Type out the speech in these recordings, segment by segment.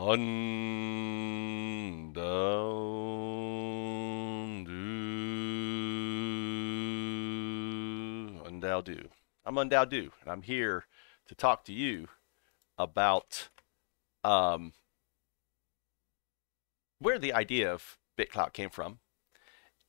On down. I'm UnDaoDu, and I'm here to talk to you about um, where the idea of BitClout came from,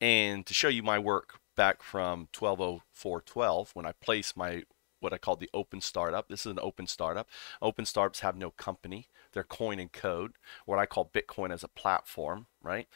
and to show you my work back from 120412 when I placed my what I call the open startup. This is an open startup. Open startups have no company. They're coin and code, what I call Bitcoin as a platform, right?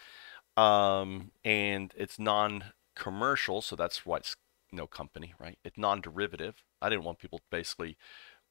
Um, and it's non-commercial, so that's why it's no company, right? It's non-derivative. I didn't want people to basically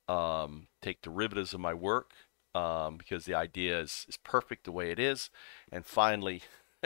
um, take derivatives of my work um, because the idea is, is perfect the way it is. And finally,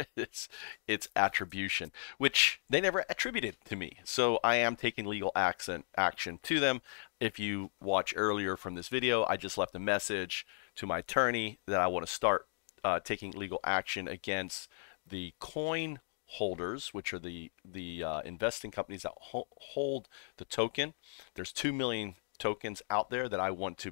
it's it's attribution, which they never attributed to me. So I am taking legal action action to them. If you watch earlier from this video, I just left a message to my attorney that I want to start uh, taking legal action against the coin holders, which are the the uh, investing companies that ho hold the token. There's two million tokens out there that I want to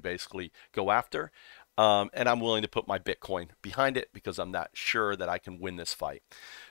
basically go after. Um, and I'm willing to put my Bitcoin behind it because I'm not sure that I can win this fight.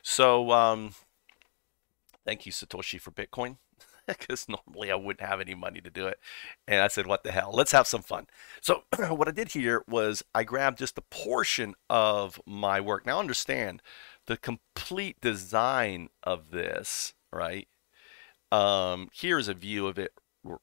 So um, thank you, Satoshi, for Bitcoin because normally I wouldn't have any money to do it. And I said, what the hell? Let's have some fun. So what I did here was I grabbed just a portion of my work. Now understand the complete design of this, right? Um, here's a view of it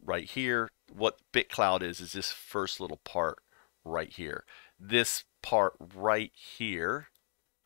right here. What BitClout is, is this first little part right here. This part right here,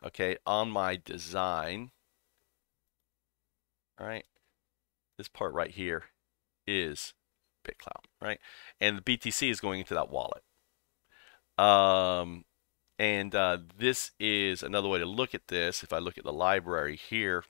okay, on my design, all right, this part right here is BitClout, right? And the BTC is going into that wallet. Um, and uh, this is another way to look at this. If I look at the library here,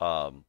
um,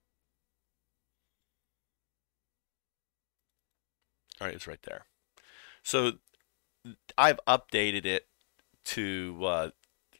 all right, it's right there. So I've updated it to uh,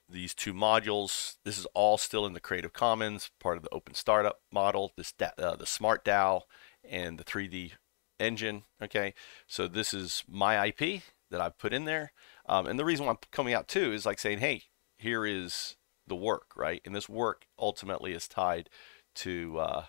these two modules. This is all still in the Creative Commons, part of the Open Startup model, this uh, the Smart DAO and the 3D engine. Okay, so this is my IP that I've put in there. Um, and the reason why I'm coming out too is like saying, hey, here is the work, right? And this work ultimately is tied to, uh,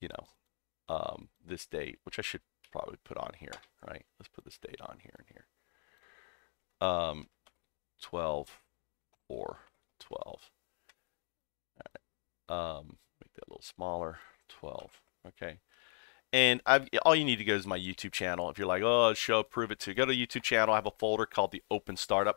you know, um, this date, which I should probably put on here, right? Let's put this date on here and here um, 12, or 12. Um, make that a little smaller, 12. Okay. And I've, all you need to go is my YouTube channel. If you're like, oh, show, prove it to, go to YouTube channel. I have a folder called the Open Startup,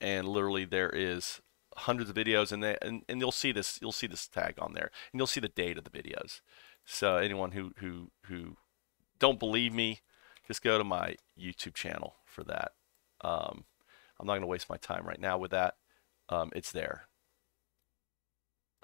and literally there is hundreds of videos, and they, and, and you'll see this, you'll see this tag on there, and you'll see the date of the videos. So anyone who who who don't believe me, just go to my YouTube channel for that. Um, I'm not going to waste my time right now with that. Um, it's there.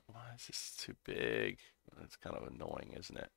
Why is this too big? It's kind of annoying, isn't it?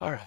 All right.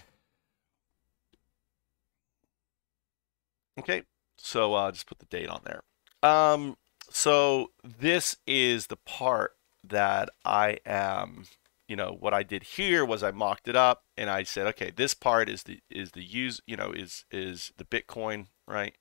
Okay, so uh, just put the date on there. Um, so this is the part that I am, you know, what I did here was I mocked it up and I said, okay, this part is the is the use, you know, is is the Bitcoin, right?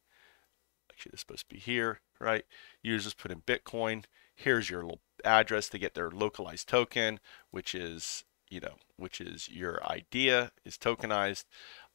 Actually it's supposed to be here, right? Users put in Bitcoin. Here's your little address to get their localized token, which is, you know, which is your idea is tokenized.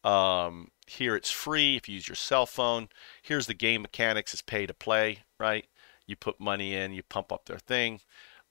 Um, here it's free if you use your cell phone. Here's the game mechanics is pay to play, right? You put money in, you pump up their thing.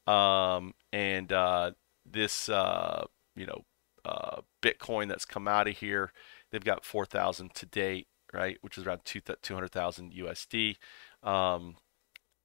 Um, and uh, this, uh, you know, uh, Bitcoin that's come out of here, they've got 4,000 to date right, which is around two 200,000 USD. Um,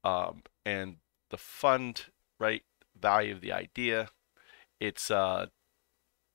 um, and the fund, right, value of the idea, it's, uh,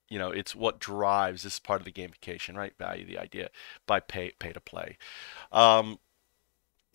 you know, it's what drives this part of the gamification, right? Value the idea by pay, pay to play. Um,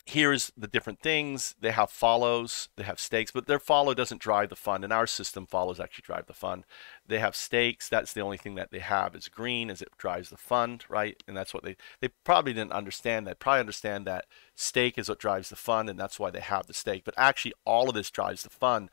here's the different things. They have follows, they have stakes, but their follow doesn't drive the fund. And our system follows actually drive the fund. They have stakes. That's the only thing that they have is green as it drives the fund, right? And that's what they, they probably didn't understand that. Probably understand that stake is what drives the fund and that's why they have the stake. But actually all of this drives the fund,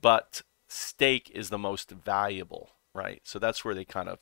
but stake is the most valuable, right? So that's where they kind of,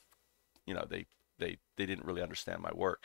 you know, they they they didn't really understand my work.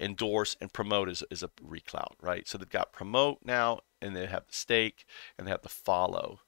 Endorse and promote is, is a reclout, right? So they've got promote now, and they have the stake, and they have the follow.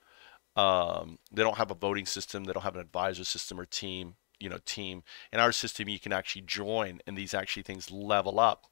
Um, they don't have a voting system. They don't have an advisor system or team, you know, team. In our system, you can actually join, and these actually things level up,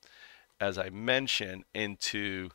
as I mentioned, into,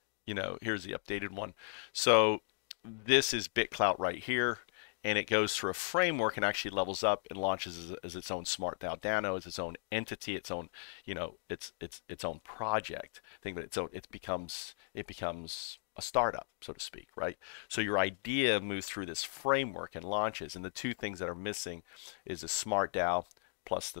you know, here's the updated one. So this is BitClout right here and it goes through a framework and actually levels up and launches as, as, its own smart DAO Dano, as its own entity, its own, you know, its its its own project. Think that its own, it becomes it becomes a startup, so to speak, right? So your idea moves through this framework and launches, and the two things that are missing is a smart DAO plus the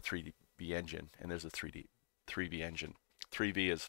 3D engine, and there's a 3D 3V engine. 3V is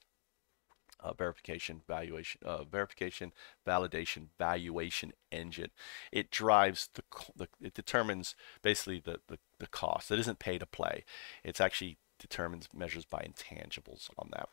uh, verification valuation uh, verification validation valuation engine. It drives the, the it determines basically the, the the cost. It isn't pay to play. It's actually determines measures by intangibles on that.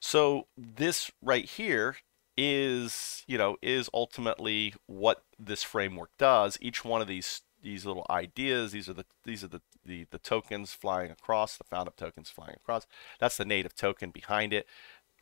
So this right here is you know is ultimately what this framework does. Each one of these these little ideas these are the these are the the, the tokens flying across the Foundup tokens flying across. That's the native token behind it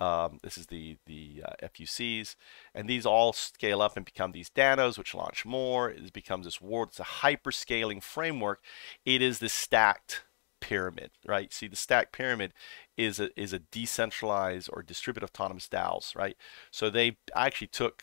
um, this is the, the uh, FUCs. And these all scale up and become these Danos, which launch more. It becomes this world. It's a hyper-scaling framework. It is the stacked pyramid, right? See, the stacked pyramid is a, is a decentralized or distributed autonomous DAOs, right? So they actually took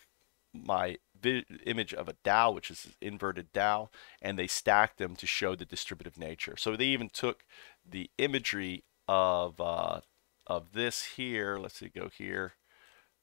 my image of a DAO, which is inverted DAO, and they stacked them to show the distributive nature. So they even took the imagery of uh, of this here. Let's see, go here.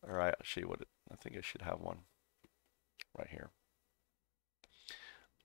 All right, I'll show you what it, I think I should have one right here.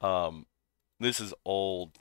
Um, this is old,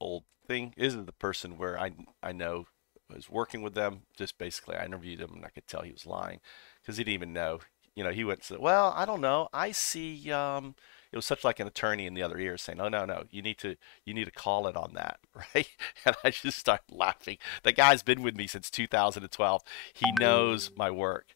old thing. This is the person where I, I know was working with them. Just basically, I interviewed him and I could tell he was lying because he didn't even know. You know, he went and said, well, I don't know. I see, um, it was such like an attorney in the other ear saying, "Oh no, no, you need to you need to call it on that, right?" And I just started laughing. The guy's been with me since 2012. He knows my work,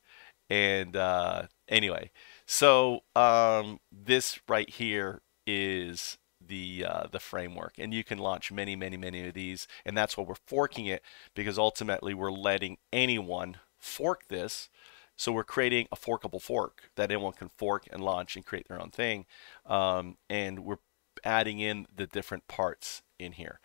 and uh, anyway, so um, this right here is the uh, the framework and you can launch many many many of these and that's why we're forking it because ultimately we're letting anyone fork this so we're creating a forkable fork that anyone can fork and launch and create their own thing um, and we're adding in the different parts in here.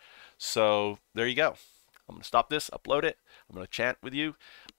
So there you go. I'm going to stop this, upload it. I'm going to chat with you.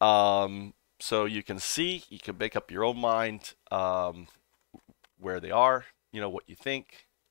Um, so you can see, you can make up your own mind um, where they are, you know, what you think.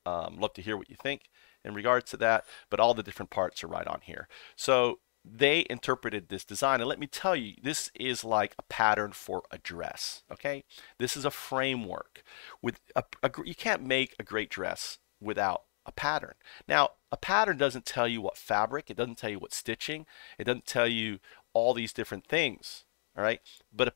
Um, love to hear what you think in regards to that, but all the different parts are right on here. So they interpreted this design. And let me tell you this is like a pattern for a dress okay? This is a framework with a, a, you can't make a great dress without a pattern. Now a pattern doesn't tell you what fabric it doesn't tell you what stitching it doesn't tell you all these different things all right? But a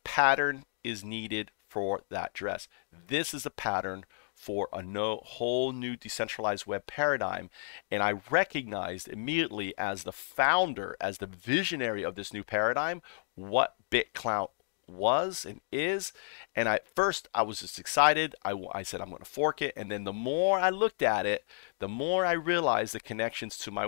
pattern is needed for that dress. This is a pattern for a no, whole new decentralized web paradigm. And I recognized immediately as the founder, as the visionary of this new paradigm, what BitClout was and is. And at first, I was just excited. I, I said, I'm going to fork it. And then the more I looked at it, the more I realized the connections to my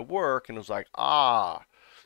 work. And it was like, ah,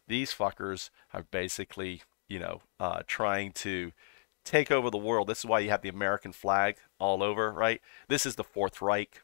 these fuckers are basically, you know, uh, trying to take over the world. This is why you have the American flag all over, right? This is the Fourth Reich.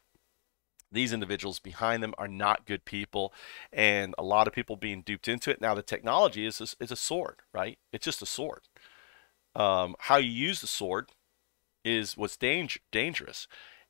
These individuals behind them are not good people, and a lot of people being duped into it. Now, the technology is a, is a sword, right? It's just a sword. Um, how you use the sword is what's danger, dangerous.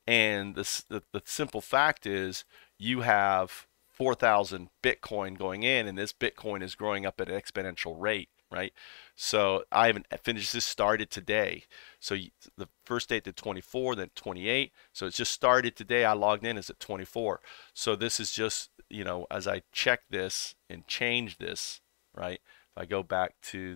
And the, the simple fact is you have 4,000 Bitcoin going in, and this Bitcoin is growing up at an exponential rate, right? So I haven't finished this started today. So the first date did 24, then 28. So it's just started today. I logged in as at 24. So this is just, you know, as I check this and change this, right? If I go back to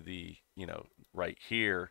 the, you know, right here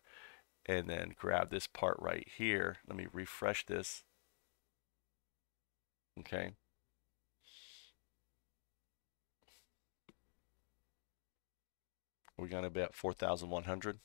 and then grab this part right here. Let me refresh this. Okay. We're going to be at 4,100.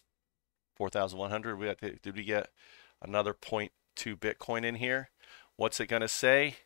4,100. We to, did we get another 0.2 Bitcoin in here? What's it going to say?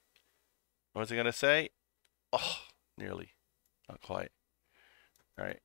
What's it going to say? Oh, nearly. Not quite. All right.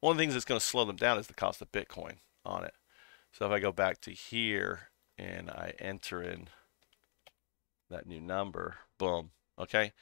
One of the things that's going to slow them down is the cost of Bitcoin on it. So if I go back to here and I enter in that new number, boom, okay?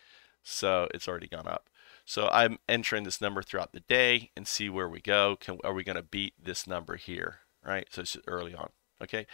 So it's already gone up. So I'm entering this number throughout the day and see where we go. Can, are we going to beat this number here, right? So it's early on, okay?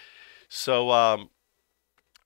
So um,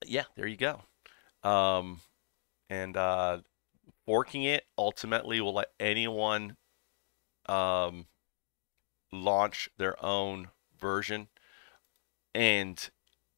yeah, there you go. Um, and uh, forking it ultimately will let anyone um, launch their own version. And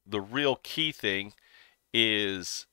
the real key thing is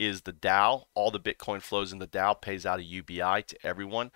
is the DAO. All the Bitcoin flows in the DAO pays out a UBI to everyone.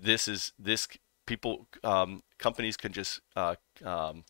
This is this people um, companies can just uh, um,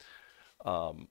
um,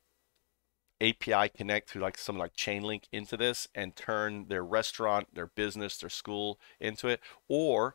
API connect through like something like Chainlink into this and turn their restaurant, their business, their school into it, or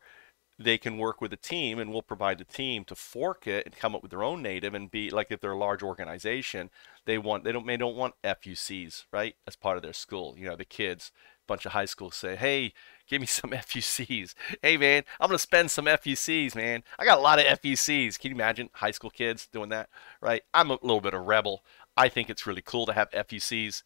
they can work with a team and we'll provide the team to fork it and come up with their own native and be like if they're a large organization they want they don't they don't want FUCs right as part of their school you know the kids bunch of high schools say hey give me some FUCs hey man I'm gonna spend some FUCs man. I got a lot of FUCs can you imagine high school kids doing that right? I'm a little bit of rebel. I think it's really cool to have FUCs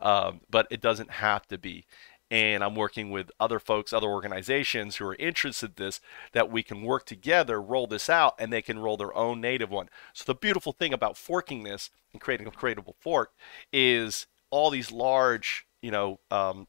um, but it doesn't have to be. And I'm working with other folks, other organizations who are interested in this, that we can work together, roll this out, and they can roll their own native one. So the beautiful thing about forking this and creating a creatable fork is all these large, you know, um,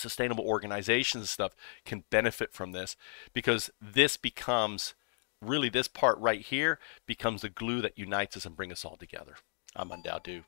sustainable organizations and stuff can benefit from this because this becomes really this part right here becomes the glue that unites us and brings us all together. I'm UnDaoDu.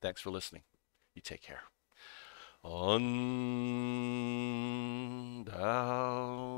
Thanks for listening. You take care. On down.